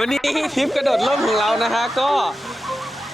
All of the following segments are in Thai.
วันนี้ทริปกระโดดร่มของเรานะฮะก็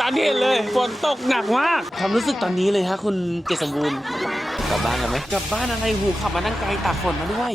ตามที่เห็นเลยฝนตกหนักมากความรู้สึกตอนนี้เลยฮะคุณเจษสมบูรณ์กลับบ้านกันไหมกลับบ้านอะไรหูขับมานั่งไกลตากฝนมาด้วย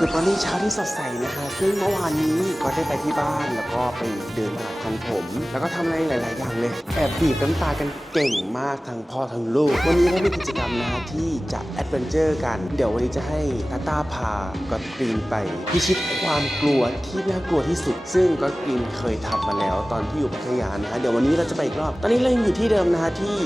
คือตอนนี้เช้าที่สดใสนะคะซึ่งเมื่อวานนี้ก็ได้ไปที่บ้านแล้วก็ไปเดินตลาดของผม แล้วก็ทำอะไรหลาย ๆ อย่างเลย แอบบีบน้ำตากันเก่งมากทั้งพ่อทั้งลูก วันนี้เรามีกิจกรรมนะฮะที่จะแอดเวนเจอร์กัน เดี๋ยววันนี้จะให้ตาตาพาก็อตกรีนไป พิชิตความกลัวที่น่ากลัวที่สุด ซึ่งก็อตกรีนเคยทำมาแล้วตอนที่อยู่พัทยานะฮะเดี๋ยววันนี้เราจะไปอีกรอบ ตอนนี้เรายังอยู่ที่เดิมนะฮะที่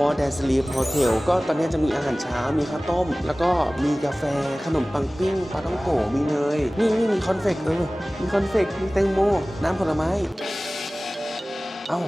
Modern Sleep Hotel ก็ตอนนี้จะมีอาหารเช้ามีข้าวต้ม แล้วก็มีกาแฟขนมปังปิ้งปลาต้องโกะมีเนย นี่นี่มีคอนเฟกต์เออมีคอนเฟกต์มีแตงโม น้ำผลไม้ เอ้า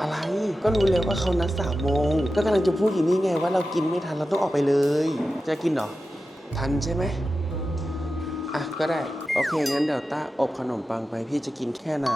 อะไร ก็รู้แล้วว่าเขานัดสามโมง ก็กำลังจะพูดอยู่นี่ไงว่าเรากินไม่ทันเราต้องออกไปเลย จะกินเหรอ ทันใช่ไหมอะ ก็ได้ โอเค งั้นเดี๋ยวต้าอบขนมปังไปพี่จะกินแค่น้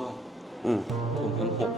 ำอืมผมเพิ่งหก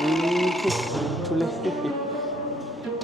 อืมทุเรศ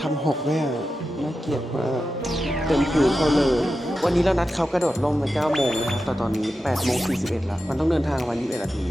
ทำหกเลยอะ น่าเกลียดมากเต็มผิวเขาเลย วันนี้เรานัดเขากระโดดร่มไป9โมงนะครับ แต่ตอนนี้8โมง41แล้ว มันต้องเดินทางวัน21นาที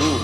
อืม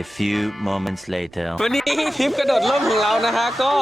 A few moments later. วันนี้ทริปกระโดดร่มของเรานะฮะก็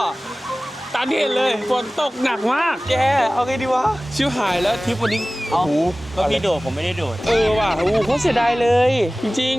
ตามที่เห็นเลยฝนตกหนักมากแกเอาไงดีวะชิวหายแล้วทริปวันนี้โอ้โหก็พี่โดดผมไม่ได้โดดเออว่ะโอ้โหเขาเสียดายเลย จริง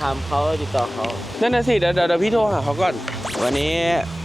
ถามเขาติดต่อเขาๆนั่นน่ะสิเดี๋ยวเดี๋ยวเดี๋ยวพี่โทรหาเขาก่อน วันนี้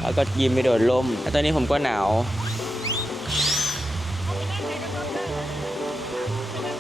เอาก็ยิมไปโดดล่มแล้วตอนนี้ผมก็หนาว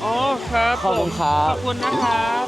อ๋อครับขอบคุณครับขอบคุณนะครับ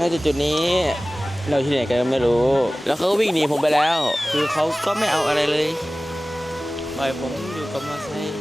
น่าจะจุดนี้ เราที่ไหนกันไม่รู้ แล้วเขาก็วิ่งหนีผมไปแล้ว คือเขาก็ไม่เอาอะไรเลยปล่อยผมอยู่กับมอเตอร์ไซค์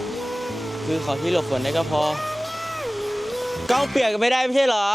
คือขอที่หลบฝนได้ก็พอ กล้องเปียกกันไม่ได้ไม่ใช่เหรอ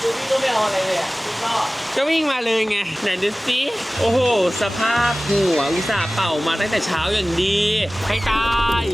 คือพี่ก็ไม่เอาอะไรเลยอะพี่ก็ก็วิ่งมาเลยไงไหนดูสิโอ้โห สภาพหัววิสาห์เป่ามาตั้งแต่เช้าอย่างดี ให้ตาย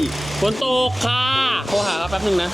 ฝนตกค่ะโทรหาเขาแป๊บหนึงนะ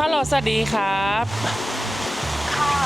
ฮัลโหลสวัสดีครับ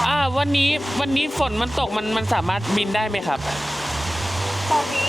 อ่าวันนี้วันนี้ฝนมันตกมันมันสามารถบินได้ไหมครับ ตอนนี้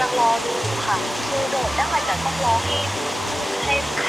ยังรอดูอยู่ค่ะคือโดดได้แต่ต้องรอให้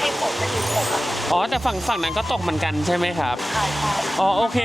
ให้ให้ฝนมันหยุดตกอะค่ะอ๋อแต่ฝั่งฝั่งนั้นก็ตกเหมือนกันใช่ไหมครับ ใช่ใช่อ๋อโอเค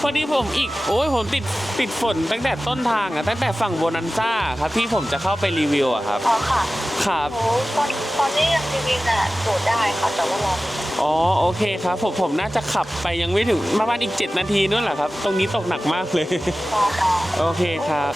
พอดีผมอีกโอ้ยผมติดติดฝนตั้งแต่ต้นทางอะตั้งแต่ฝั่งโบนันซ่าครับที่ผมจะเข้าไปรีวิวอะครับอ๋อค่ะครับ โอ้ตอนตอนนี้ยังจริงๆน่ะโดดได้ค่ะแต่ว่ารอดูอ๋อโอเคครับ ผมผมน่าจะขับไปยังไม่ถึงประมาณอีก 7 นาทีนู่นแหละครับ ตรงนี้ตกหนักมากเลย รอรอ โอเคครับ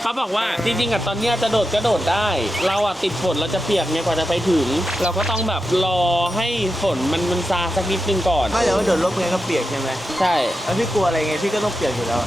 เขาบอกว่าจริงๆอะตอนเนี้ยจะโดดก็โดดได้ เราอะติดฝนเราจะเปียกเนี่ยกว่าจะไปถึง เราก็ต้องแบบรอให้ฝนมันมันซาสักนิดนึงก่อน ไม่แต่ว่าโดดร่มไงก็เปียกใช่ไหมใช่ แล้วพี่กลัวอะไรไงพี่ก็ต้องเปียกอยู่แล้ว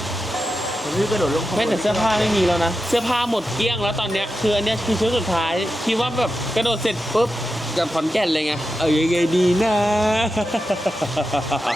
ผมพี่ก็โดดร่มไม่แต่เสื้อผ้าไม่มีแล้วนะ เสื้อผ้าหมดเกลี้ยงแล้วตอนเนี้ยคืออันเนี้ยคือชุดสุดท้ายคิดว่าแบบกระโดดเสร็จปุ๊บ กับขอนแก่นเลยไง เออยังไงดีนะ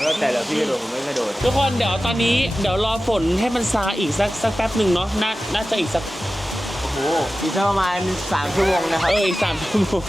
แล้วแต่แล้วพี่กระโดดผมไม่กระโดด ทุกคนเดี๋ยวตอนนี้เดี๋ยวรอฝนให้มันซาอีกสักสักแป๊บหนึ่งเนาะน่าน่าจะอีกสักโอ้โหอีกสักประมาณสามชั่วโมงนะครับ เอออีกสามชั่วโมง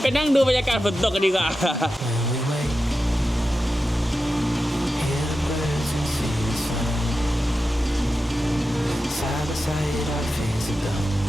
ไปนั่งดูบรรยากาศฝนตกกันดีกว่า we wait. Hear the birds and see the sun. Side by side, our things are done.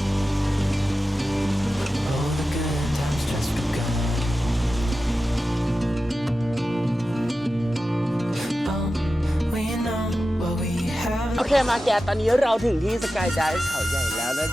เคมาแกตอนนี้เราถึงที่สกายไดฟ์เขาใหญ่แล้วนะ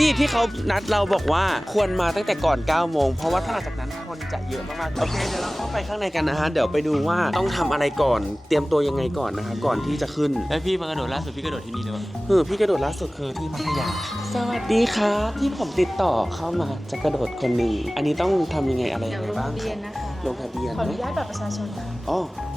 นี่ที่เขานัดเราบอกว่าควรมาตั้งแต่ก่อน 9 โมง เพราะว่าถ้าหลังจากนั้นคนจะเยอะมากๆ โอเค เดี๋ยวเราเข้าไปข้างในกันนะฮะ เดี๋ยวไปดูว่าต้องทำอะไรก่อน เตรียมตัวยังไงก่อนนะคะก่อนที่จะขึ้นแล้วพี่มากระโดดล่าสุดพี่กระโดดที่นี่หรือเปล่าเออพี่กระโดดล่าสุดคือที่พัทยา สวัสดีครับที่ผมติดต่อเข้ามาจะกระโดดคนหนึ่ง อันนี้ต้องทำยังไงอะไรยังไงบ้างครับลงทะเบียนขออนุนะญาตบัตรประชาชนค่ะอ๋อเอ่อ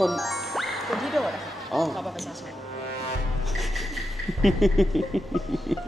คนคนที่โดดอะค่ะอ๋อ ขอบัตรประชาชน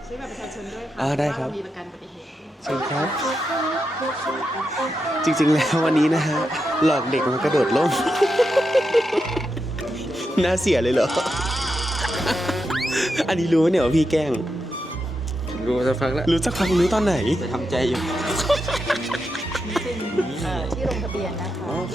ซื้อบัตรประชาชนด้วยค่ะอ่าได้ครับ เพาะว่าเามีประกันอุบัติเหตุเชิญครับ จริงๆ แล้ววันนี้นะฮะ หลอกเด็กมากระโดดล่ม น่าเสียเลยเหรอ อันนี้รู้เนี่ยว่าพี่แกล้ง รู้สักพักแล้วรู้สักพักรู้ตอนไหนจะทำใจอยู่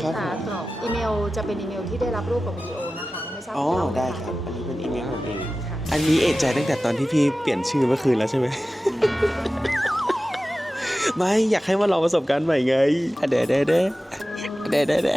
ลูกค้ากรอกอีเมลจะเป็นอีเมลที่ได้รับรูปกับวิดีโอนะคะไม่ทราบอ๋อว่าเราได้หมะครับ อันนี้เป็นอีเมลผมเองค่ะอันนี้เอะใจตั้งแต่ตอนที่พี่เปลี่ยนชื่อเมื่อคืนแล้วใช่ไหม ไม่อยากให้มาลองประสบการณ์ใหม่ไงอะเด้เด้เด้เด้เด้เด้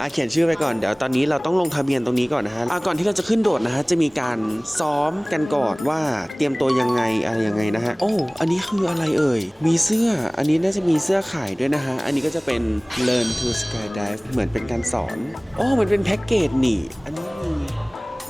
อะเขียนชื่อไปก่อนเดี๋ยวตอนนี้เราต้องลงทะเบียนตรงนี้ก่อนนะฮะอะก่อนที่เราจะขึ้นโดดนะฮะจะมีการซ้อมกันก่อนว่าเตรียมตัวยังไงอะไรยังไงนะฮะโอ้อันนี้คืออะไรเอ่ยมีเสื้ออันนี้น่าจะมีเสื้อขายด้วยนะฮะอันนี้ก็จะเป็น learn to skydive เหมือนเป็นการสอนโอ้มันเป็นแพ็กเกจนี่ อันนี้มี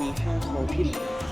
มี5โค้ดที่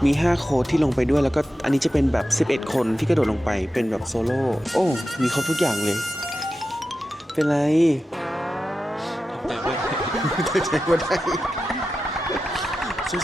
มี 5 โค้ดที่ลงไปด้วยแล้วก็อันนี้จะเป็นแบบ 11 คนที่กระโดดลงไปเป็นแบบโซโล่โอ้ มีครบทุกอย่างเลย เป็นไร ใจว่าได้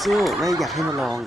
สู้ๆไม่อยากให้มาลอง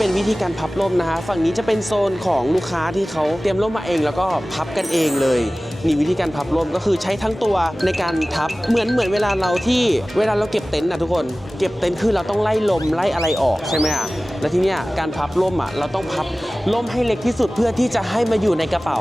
เป็นวิธีการพับร่มนะฮะฝั่งนี้จะเป็นโซนของลูกค้าที่เขาเตรียมร่มมาเอง แล้วก็พับกันเองเลยนี่วิธีการพับร่มก็คือใช้ทั้งตัวในการพับเหมือนเหมือนเวลาเราที่เวลาเราเก็บเต็นท์นะทุกคน เก็บเต็นท์คือเราต้องไล่ลมไล่อะไรออกใช่ไหมอะแล้วทีเนี้ยการพับร่มอะเราต้องพับร่มให้เล็กที่สุดเพื่อที่จะให้มาอยู่ในกระเป๋า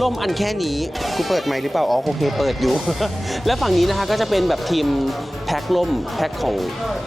ร่มอันแค่นี้กูเปิดไหมหรือเปล่า อ๋อโอเคเปิดอยู่ และฝั่งนี้นะคะก็จะเป็นแบบทีมแพ็คร่มแพ็คของ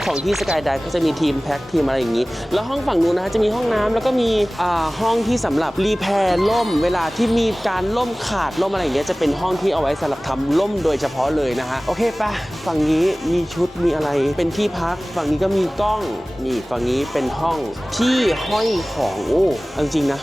ของที่สกายไดก็จะมีทีมแพ็คทีมอะไรอย่างนี้ แล้วห้องฝั่งนู้นนะคะจะมีห้องน้ำแล้วก็มีอ่าห้องที่สำหรับรีแพร์ล่ม เวลาที่มีการล่มขาดล่มอะไรอย่างเงี้ยจะเป็นห้องที่เอาไว้สำหรับทำล่มโดยเฉพาะเลยนะฮะโอเคปะฝั่งนี้มีชุดมีอะไรเป็นที่พัก ฝั่งนี้ก็มีกล้องนี่ฝั่งนี้เป็นห้องที่ห้อยของโอ้จริงๆนะ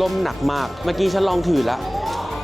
ลมหนักมาก เมื่อกี้ฉันลองถือแล้ว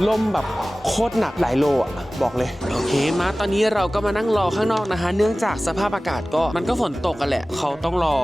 ลมแบบโคตรหนักหลายโลอะบอกเลย โอเคมาตอนนี้เราก็มานั่งรอข้างนอกนะคะ เนื่องจากสภาพอากาศก็มันก็ฝนตกกันแหละ เขาต้องรอ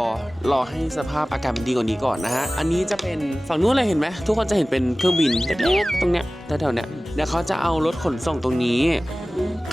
รอให้สภาพอากาศมันดีกว่านี้ก่อนนะฮะ อันนี้จะเป็นฝั่งนู้นเลยเห็นไหมทุกคนจะเห็นเป็นเครื่องบินเล็กๆตรงเนี้ยแถวๆเนี้ยเดี๋ยวเขาจะเอารถขนส่งตรงนี้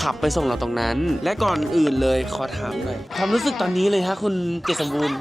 ขับไปส่งเราตรงนั้น และก่อนอื่นเลยขอถามหน่อยความรู้สึกตอนนี้เลยฮะคุณเกษสมบูรณ์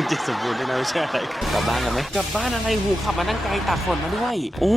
คุณเจตสมบูรณ์ด้วยนะไม่ใช่อะไรกลับบ้านกันไหมกลับบ้านอะไรหูขับมานั่งไกลตากฝนมาด้วยโอ้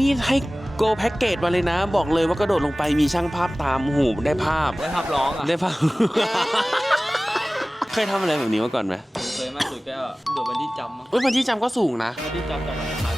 นี่ให้โกแพ็กเกจมาเลยนะ บอกเลยว่ากระโดดลงไปมีช่างภาพตามหูได้ภาพได้ภาพร้องอะได้ภาพ เคยทำอะไรแบบนี้มาก่อนไหมเคยมากสุดก็โดดบันที่จำมั้งเอ้ยมันที่จำก็สูงนะบันที่จำจากวันพัน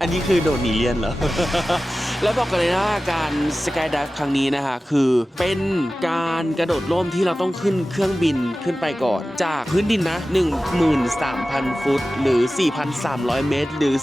อันนี้คือโดดหนีเรียนเหรอ แล้วบอกกันเลยนะการสกายดัฟครั้งนี้นะคะคือเป็นการกระโดดร่มที่เราต้องขึ้นเครื่องบินขึ้นไปก่อน จากพื้นดินนะ 13,000 ฟุต หรือ 4,300 เมตร หรือ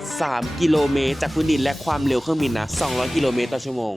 4.3 กิโลเมตร จากพื้นดินและความเร็วเครื่องบินนะ 200 กิโลเมตรต่อชั่วโมง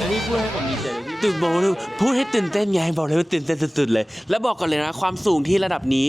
อันนี้พูดให้ผมดีใจเลยพี่ตื่นบอกเลยพูดให้ตื่นเต้นไงบอกเลยว่าตื่นเต้นสุดๆเลย แล้วบอกก่อนเลยนะความสูงที่ระดับนี้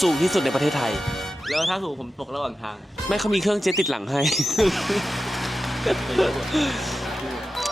สูงที่สุดในประเทศไทย แล้วถ้าสูงผมตกระหว่างทาง ไม่เขามีเครื่องเจ็ตติดหลังให้ไปดูอะ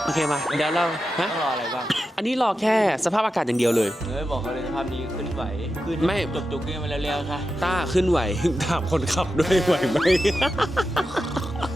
โอเคมาเดี๋ยวเราฮะต้องรออะไรบ้างอันนี้รอแค่สภาพอากาศอย่างเดียวเลย เฮ้ยบอกเขาเลยสภาพนี้ขึ้นไหวขึ้นไม่ จบจุกๆกันมาเร็วๆค่ะต้าขึ้นไหว ถามคนขับด้วยไหวไหม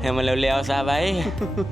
ให้มันเร็วๆซะไป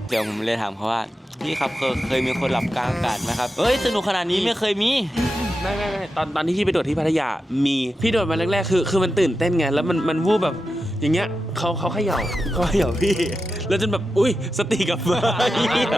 เดี๋ยวผมเลยถามเขาว่าพี่ครับเคยเคยมีคนหลับกลางอากาศไหมครับเอ้ยสนุกขนาดนี้ไม่เคยมี ไม่ไม่ไม่ตอนตอนที่พี่ไปโดดที่พัทยามีพี่โดดมาแรกๆคือคือมันตื่นเต้นไงแล้วมันมันวูบแบบอย่างเงี้ยเขาเขาเขย่าเขาเขย่าพี่ แล้วจนแบบอุ้ยสติกลับมาเหี้ย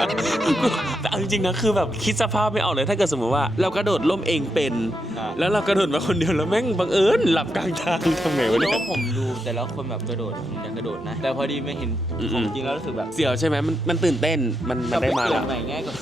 แต่เอาจริงๆนะคือแบบคิดสภาพไม่ออกเลยถ้าเกิดสมมติว่าเรากระโดดล่มเองเป็นอ่าแล้วเรากระโดดมาคนเดียวแล้วแม่งบังเอิญหลับกลางทางทำไงวะไม่รู้เนี่ยว่าผมดูแต่ละคนแบบกระโดดผมอยากกระโดดนะ แต่พอดีไม่เห็นอืม ของจริงแล้วรู้สึกแบบเสี่ยวใช่ไหมมันมันตื่นเต้นมันมันได้มาแล้แล้ววใหม่ง่ายกว่า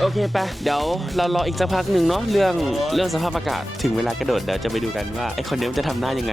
โอเคไปเดี๋ยวเรารออีกสักพักหนึ่งเนาะเรื่องเรื่องสภาพอากาศถึงเวลากระโดดเดี๋ยวจะไปดูกันว่าไอคนนี้มันจะทำหน้ายังไง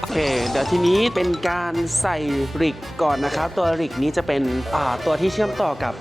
โอเคเดี๋ยวทีนี้เป็นการใส่ริกก่อนนะครับ ตัวริกนี้จะเป็นอ่าตัวที่เชื่อมต่อกับ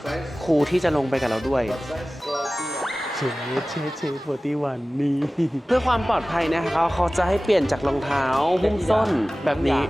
ครูที่จะลงไปกับเราด้วย เชเชเชโฟตี้วันนี่ เพื่อความปลอดภัยนะครับเขาจะให้เปลี่ยนจากรองเท้าหุ้มส้นแบบนี้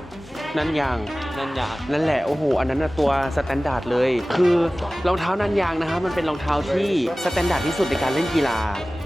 นั่นยาง นั่นอยากนั่นแหละ โอ้โห อันนั้นนะตัวสแตนดาร์ดเลย คือรองเท้านันยางนะฮะมันเป็นรองเท้าที่สแตนดาร์ดที่สุดในการเล่นกีฬา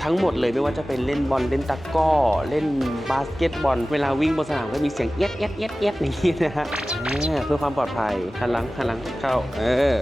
ทั้งหมดเลยไม่ว่าจะเป็นเล่นบอลเล่นตะกร้อ เล่นบาสเกตบอล เวลาวิ่งบนสนามก็มีเสียงเอียดเอียดเอียดเอียดอย่างนี้นะฮะอ่าเพื่อความปลอดภัยหันหลังหันหลังเข้า เออ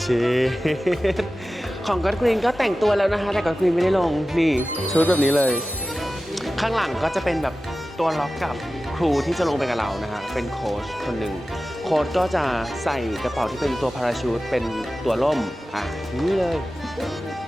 เชดของก็อดกรีนก็แต่งตัวแล้วนะคะ แต่ก็อดกรีนไม่ได้ลงนี่ชุดแบบนี้เลย ข้างหลังก็จะเป็นแบบตัวล็อกกับค รูที่จะลงไปกับเรานะฮะเป็นโค้ชคนหนึ่งโค้ชก็จะใส่กระเป๋าที่เป็นตัวพาราชูตเป็นตัวล่มอะนี่เลย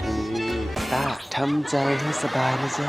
นี่ตาทำใจให้สบายนะจ๊ะ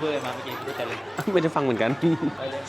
เพื่อมาเมื่อกี้ด้วยกันเลยไม่ได้ฟังเหมือนกัน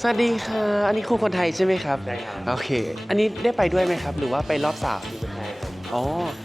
สวัสดีค่ะ อันนี้ครูคนไทยใช่ไหมครับใช่ครับโอเค อันนี้ได้ไปด้วยไหมครับ หรือว่าไปรอบสามที่เป็นไทยครับอ๋อ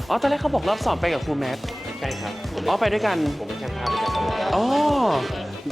อ๋อตอนแรกเขาบอกรอบสองไปกับครูแมทใช่ครับผมอ๋อไปด้วยกันผมเป็นช่างภาพประจำตัวอ๋อ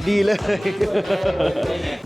ดีเลย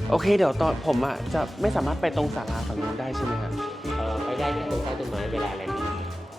โอเค เดี๋ยวตอนผมอะจะไม่สามารถไปตรงศาลาฝั่งนู้นได้ใช่ไหมครับเอ่อไปได้แค่ตรงใต้ต้นไม้เวลาอะไรนี้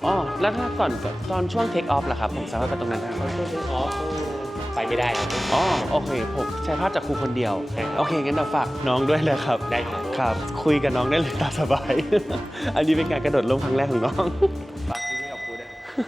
อ๋อแล้วถ้าก่อนตอนช่วงเทคออฟล่ะครับ ผมสามารถไปตรงนั้นได้ไหมอ๋อไปไม่ได้ครับ อ๋อโอเค ผมใช้ภาพจากครูคนเดียว ใช่ครับ โอเคงั้นเราฝากน้องด้วยเลยครับ ได้ครับ ครับ คุยกับน้องได้เลยตามสบาย อันนี้เป็นการกระโดดร่มครั้งแรกของน้องฝา ก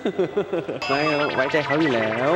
ที่ให้กับครูด้วยไม่ไว้ใจเขาอยู่แล้ว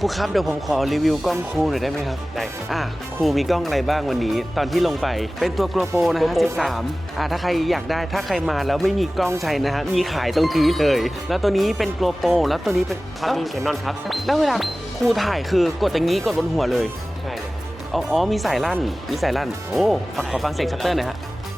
ครูครับเดี๋ยวผมขอรีวิวกล้องครูหน่อยได้ไหมครับ ได้ครับ อะครูมีกล้องอะไรบ้างวันนี้ ตอนที่ลงไปเป็นตัว GoPro นะฮะ GoPro 13 อะถ้าใครอยากได้ถ้าใครมาแล้วไม่มีกล้องใช้นะฮะ มีขายตรงนี้เลย แล้วตัวนี้เป็น GoPro แล้วตัวนี้เป็นภาพนิ่งแคนนอนครับ แล้วเวลาครูถ่ายคือกดอย่างนี้กดบนหัวเลย ใช่เลยครับอ๋ออ๋อมีสายลั่น มีสายลั่น โอ้ขอขอฟังเสียงชัตเตอร์หน่อยฮะ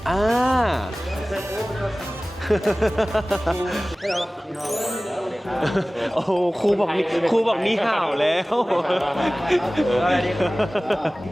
อ่า โอ้โหครูบอกนี่ครูบอกนี่ห่าวแล้ว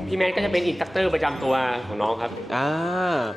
พี่แมนก็จะเป็นอินสตัคเตอร์ประจำตัวของน้องครับ อ่า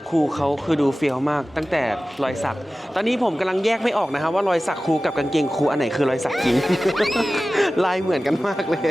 ครูเขาคือดูเฟี้ยวมาก ตั้งแต่รอยสัก ตอนนี้ผมกำลังแยกไม่ออกนะครับว่ารอยสักครูกับกางเกงครูอันไหนคือรอยสักจริง ลายเหมือนกันมากเลย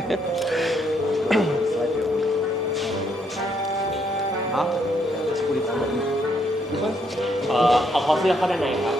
เอ่อเอาคอเสื้อเข้าด้านในครับ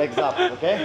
Legs up, okay?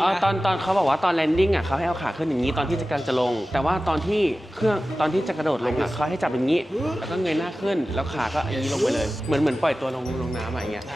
อ๋อตอนตอนเขาบอกว่าตอนแลนดิ้งอะเขาให้เอาขาขึ้นอย่างนี้ตอนที่จะกำลังจะลง แต่ว่าตอนที่เครื่องตอนที่จะกระโดดลงอะเขาให้จับอย่างนี้ แล้วก็เงยหน้าขึ้น แล้วขาก็อย่างนี้ลงไปเลย เหมือนเหมือนปล่อยตัวลงลงน้ำอะอย่างเงี้ย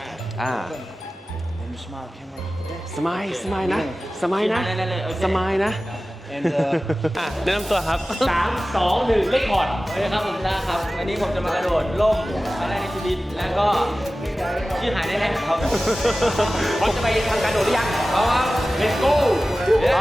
อ่า And you smile, camera. Okay. สมายสมายนะสมายนะได้เลยโอเคสมายนะ And uh, อะแนะนำตัวครับ สามสองหนึ่งเลขคอร์ดสวัสดีครับผมต้าครับ วันนี้ผมจะมากระโดดล่มครั้งแรกในชีวิตแล้วก็ชื่อหายแน่ๆครับผมจะไปทำการโดดหรือยังพร้อม let's go ไป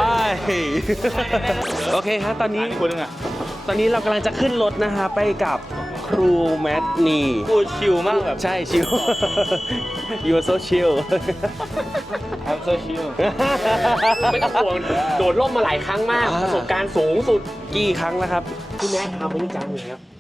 โอเคฮะตอนนี้ตอนนี้เรากำลังจะขึ้นรถนะฮะไปกับ ครูแมทนี่พูดชิลมากแบบ ใช่ชิว you are so chill I'm so chill ไม่ต้องห่วงโดดล่มมาหลายครั้งมากอ่าประสบการณ์สูงสุดกี่ครั้งแล้วครับ พี่แม็กทำไปนี่จังเลยครับ 15,000.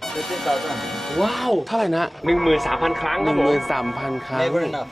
ว้าว เท่าไหร่นะหนึ่งหมื่นสามพันครั้งหครันึ่บงผหมมื่นสามพันครั้ง Never enough.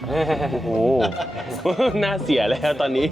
โอ้โห น่าเสียแล้วตอนนี้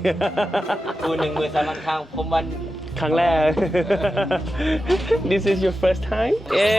คูณหนึ่งหมื่นสามพันครั้งผมวัน ครั้งแรก This is your first time เอ๊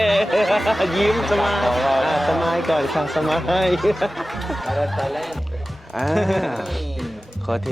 ยิ้มสมายอะสมายก่อนค่ะสมายอ่าขอเท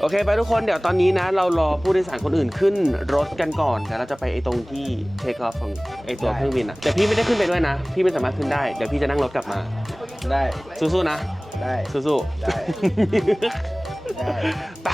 โอเค ไปทุกคนเดี๋ยวตอนนี้นะ เรารอผู้โดยสารคนอื่นขึ้นรถกันก่อนแต่เราจะไปไอ้ตรงที่เทคออฟของไอ้ตัวเครื่องบินอะแต่พี่ไม่ได้ขึ้นไปด้วยนะ พี่ไม่สามารถขึ้นได้เดี๋ยวพี่จะนั่งรถกลับมา ได้สู้ๆนะ ได้สู้ได้ๆได้ไป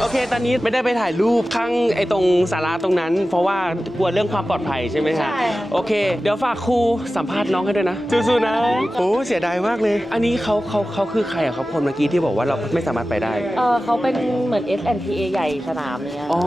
โอเค ตอนนี้ไม่ได้ไปถ่ายรูปข้างไอ้ตรงศาลาตรงนั้น เพราะว่ากลัวเรื่องความปลอดภัยใช่ไหมฮะใช่ค่ะโอเค เดี๋ยวฝากครูสัมภาษณ์น้องให้ด้วยนะสู้ๆนะ โอ้เสียดายมากเลย อันนี้เขาเขาเขาคือใครอะครับคนเมื่อกี้ที่บอกว่าเราไม่สามารถไปได้ เออเขาเป็นเหมือน SNPA ใหญ่สนามเนี้ยอ๋อ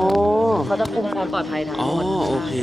เขาจะคุมความปลอดภัยทั้งอ๋อ หมดโอเค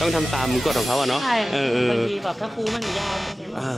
ต้องทำตามกฎของเขาอะเนาะใช่เออเออบางทีแบบถ้าครูไม่อนุญาตอ่า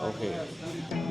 โอเค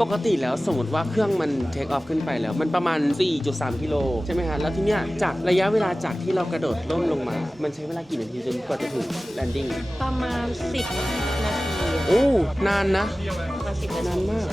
ปกติแล้วสมมติว่าเครื่องมันเทคออฟขึ้นไปแล้ว มันประมาณ 4.3 กิโลใช่ไหมฮะ แล้วทีเนี้ยจากระยะเวลาจากที่เรากระโดดล่มลงมา มันใช้เวลากี่นาทีจนกว่าจะถึงแลนดิ้งประมาณ 10 นาทีโอ้นานนะประมาณ10นาทีนานมาก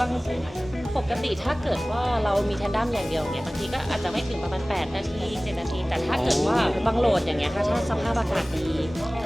บางปกติถ้าเกิดว่าเรามีแทนดัมอย่างเดียวเนี่ยบางทีก็อาจจะไม่ถึงประมาณ 8 นาที 7 นาที แต่ถ้าเกิดว่าบางโหลดอย่างเงี้ยค่ะถ้าสภาพอากาศดี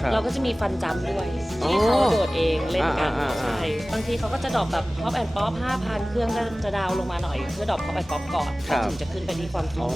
ครับเราก็จะมีฟันจำด้วยอ๋อที่เขาโดดเองเล่นกันอ่าอ่าอ่า ใช่บางทีเขาก็จะดรอปแบบพ็อปแอนด์ป๊อป5,000เครื่องก็จะดาวน์ลงมาหน่อย เพื่อดรอปพ็อปแอนด์ป๊อปก่อนครับถึงจะขึ้นไปที่ความถี่โอ้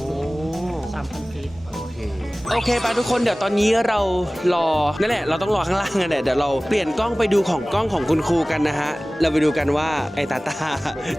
3,000ฟีต โอเคโอเคไปทุกคนเดี๋ยวตอนนี้เรารอนั่นแหละเราต้องรอข้างล่างกันแหละเดี๋ยวเราเปลี่ยนกล้องไปดูของกล้องของคุณครูกันนะฮะเราไปดูกันว่าไอ้ตาตา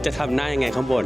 จะทำหน้ายังไงข้างบน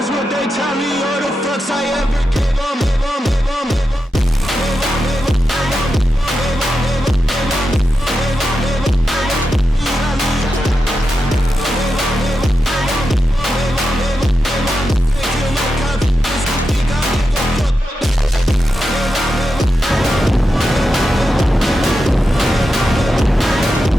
that's what they tell me, All the fucks I ever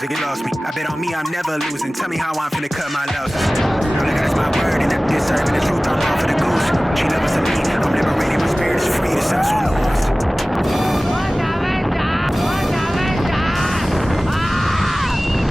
these niggas lost me. I bet on me, I'm never losing. Tell me how I'm finna cut my losses. Now nigga, that's my word, and that this serving the truth, I'm off for the goose. She love us to me, I'm liberated. my spirit is free. This sounds so nuanced.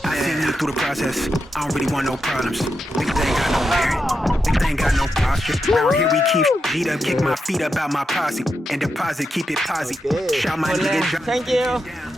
I seen you through the process. I don't really want no problems. Niggas ain't got no merit. Niggas ain't got no posture. Around here we keep beat up, kick my feet up out my posse. And deposit, keep it posy. Shout my nigga Johnny. thank you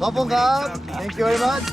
ขอบคุณครับ thank you very much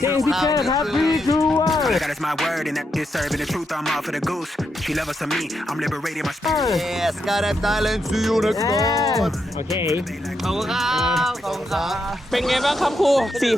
Take picture happy to All I got is my word, and that this serving the truth, I'm off for the goose. She love us to me, I'm liberating my spirit. yes Skydive Thailand see you next month โอเค ขอบคุณครับขอบคุณครับ เป็นไงบ้างครับครูสี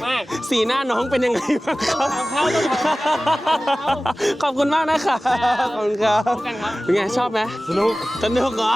สีหน้าน้องเป็นยังไงบ้างครับขอบคุณมากนะคะขอบคุณครับเป็นไงชอบไหมสนุกสนุกเหรอ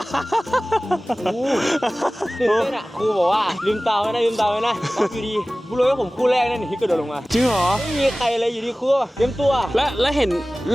ตื่นเต้นอะครูบอกว่าลืมตาไว้นะลืมตาไว้นะอยู่ดีกูรู้ว่าผมคู่แรกนั่นที่กระโดดลงมาจริงเหรอไม่มีใครเลยอยู่ดีครูเตรียมตัว และและเห็น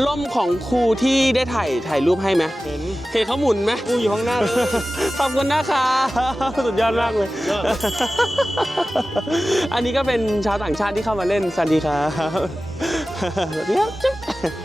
ล่มของครูที่ได้ถ่ายถ่ายรูปให้ไหมเห็นเห็นเขาหมุนไหมกูอยู่ข้างหน้าเลยขอบคุณนะคะสุดยอดมากเลย อันนี้ก็เป็นชาวต่างชาติที่เข้ามาเล่นสวัสดีครับสวัสดีครับจุ๊บ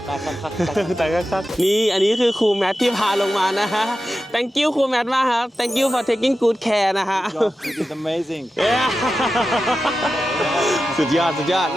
ตาคักคักแต่ก็ครับนี่อันนี้คือครูแมทที่พาลงมานะฮะ thank you ครูแมทมากครับ thank you for taking good care นะฮะ you did amazing สุดยอดสุดยอด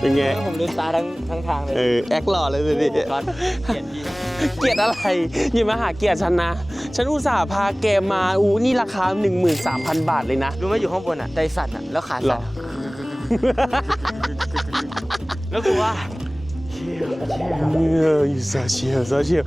เป็นไงผมลืมตาทั้งทั้งทางเลยเออแอคหล่อเลยสิพี่ก๊อตเขียนพี่เกลียดอะไรอย่ามาหาเกลียดฉันนะ ฉันอุตส่าห์พาแกมาอู้นี่ราคา 13,000 บาทเลยนะ รู้ไหมอยู่ข้างบนอะใจสั่นอะแล้วขาหรสั่อนแล้วกูว่าเอออยู่โซเชียลโซเชียล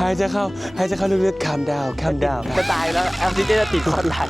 หายใจเข้าหายใจเข้าลึกๆคามดาวคามดาว จะตายแล้วแอลซิเจนจะติดคอตาย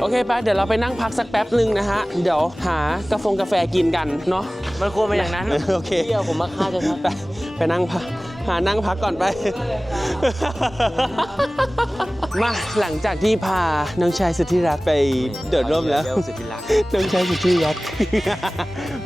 โอเคไปเดี๋ยวเราไปนั่งพักสักแป๊บหนึ่งนะฮะ เดี๋ยวหากาแฟกาแฟกินกันเนาะ มันควรเป็นอย่างนั้นโอเค เที่ยวผมมาฆ่าจะทัไปไปนั่งพัก หานั่งพักก่อนไป มาหลังจากที่พาน้องชายสุดที่รักไปเดินร่มแล้วเดี๋ยวสุดที่รักน้องชายสุดที่รัก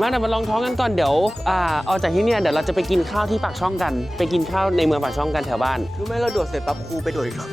มาเดี๋ยวมาลองท้องกันก่อนเดี๋ยวอ่าออกจากที่เนี่ยเดี๋ยวเราจะไปกินข้าวที่ปากช่องกัน ไปกินข้าวในเมืองปากช่องกันแถวบ้าน รู้ไหมเราโดดเสร็จปั๊บครูไปโดดอีกรอบ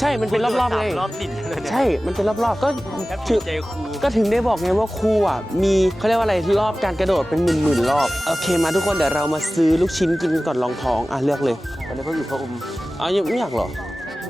ใช่มันเป็นรอบๆไง รอบติดเลยเนี่ยใช่ มันเป็นรอบๆ ก็แทบถึติงดใจครู ก็ถึงได้บอกไงว่าครูอะมีเขาเรียกว่าอะไรรอบการกระโดดเป็นหมื่นๆรอบโอเคมาทุกคนเดี๋ยวเรามาซื้อลูกชิ้นกินก่อนลองท้องอะเลือกเลยวันนี้เขาอยู่พระอมอ๋อยังไม่อยากเหรอ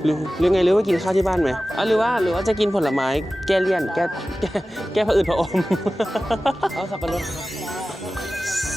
หรือหรือไงหรือว่ากินข้าวที่บ้านไหมอ๋อหรือว่าหรือว่าจะกินผลไม้แก้เลี่ยนแก้แก้แก้ผะอืดผะอมเอาสับปะรด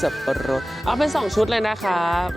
สสับปะรดเอาเป็น2ชุดเลยนะครับ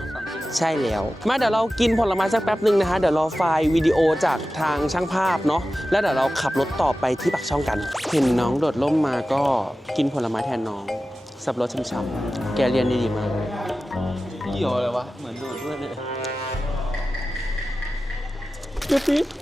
ใช่แล้ว มาเดี๋ยวเรากินผลไม้สักแป๊บหนึ่งนะคะ เดี๋ยวรอไฟล์วิดีโอจากทางช่างภาพเนาะแล้วเดี๋ยวเราขับรถต่อไปที่ปักช่องกัน เห็นน้องโดดร่มมาก็กินผลไม้แทนน้อง สับรสช่ำๆแกเรียนดีๆมากเลยเกี่ยวอะไรวะ เหมือนโดดด้วยเนี่ย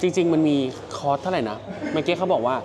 จริง ๆ มันมีคอร์สเท่าไหร่นะ เมื่อกี้เขาบอกว่า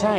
ใช่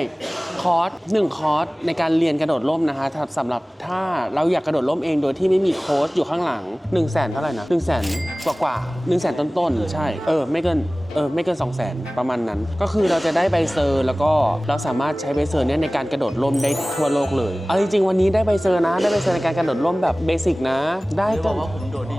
คอร์สหนึ่งคอร์สในการเรียนกระโดดร่มนะฮะถ้าสำหรับถ้าเราอยากกระโดดร่มเองโดยที่ไม่มีโค้ชอยู่ข้างหลัง1นึ่งแสนเท่าไหร่นะ1นึ่งแสนกว่ากว่า1นึ่งแสนต้นๆ ใช่ เออ ไม่เกิน เออ ไม่เกิน2องแสนประมาณนั้น ก็คือเราจะได้ใบเซอร์ แล้วก็เราสามารถใช้ใบเซอร์เนี้ยในการกระโดดร่มได้ทั่วโลกเลย เอาจริงๆวันนี้ได้ใบเซอร์นะ ได้ใบเซอร์ในการกระโดดร่มแบบเบสิกนะ ได้ไม่บจอกนว่าผมโดดดี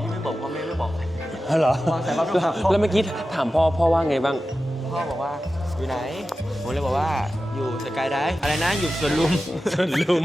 เหรอวางสายรับโทรศัพท์แล้วเมื่อกี้ถามพ่อพ่อว่าไงบ้าง พ่อบอกว่าอยู่ไหน ผมเลยบอกว่าอยู่สกายไดฟ์อะไรนะอยู่สวนลุมสวนลุม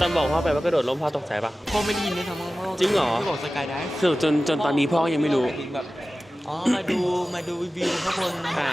ตอนบอกพ่อไปว่ากระโดดร่มพ่อตกใจปะ พ่อไม่ได้ยินด้วยซ้ำว่าพ่อจริงเหรอ ที่บอกสกายไดฟ์คือจนจนตอนนี้พ่อยังไม่รู้ถึงแบบอ๋อมาดูมาดูวิวข้างบนอ่า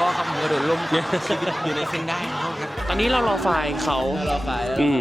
พ่อครับผมกระโดดร่มชีวิตอยู่ในเส้นได้นะพ่อครับตอนนี้เรารอไฟล์เขาแล้วรอไฟล์แล้วอืม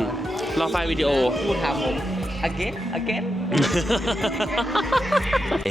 รอไฟล์วิดีโอ พูดถามผม again again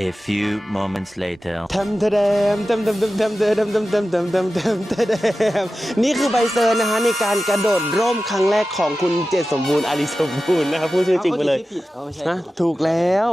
A few moments later. ทำทะเดมทำทำทำทำทำทำทำทำทำทำทำทะเดมนี่คือใบเซอร์นะฮะในการกระโดดร่มครั้งแรกของคุณเจตสมบูรณ์อารีสมบูรณ์นะครับพูดชื่อจริงไปเลยเอาไม่ใช่นะถูกแล้ว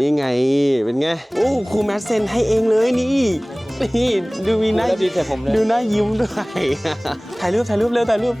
นี่ไงเป็นไงโอ้ครูแมทเซนให้เองเลยนี่นี่ดูมีหน้าแล้วดีแต่ผมเลยดูหน้ายิ้มด้วยถ่ายรูปถ่ายรูปเร็วถ่ายรูป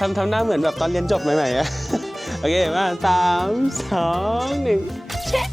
ทำทำหน้าเหมือนแบบตอนเรียนจบใหม่ๆอะ โอเค มาสามสองหนึ่งแชะ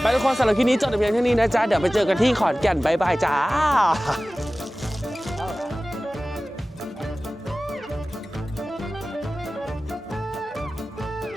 ไปทุกคนสำหรับคลิปนี้จบแต่เพียงเท่านี้นะจ๊ะ เดี๋ยวไปเจอกันที่ขอนแก่นบายบายจ้า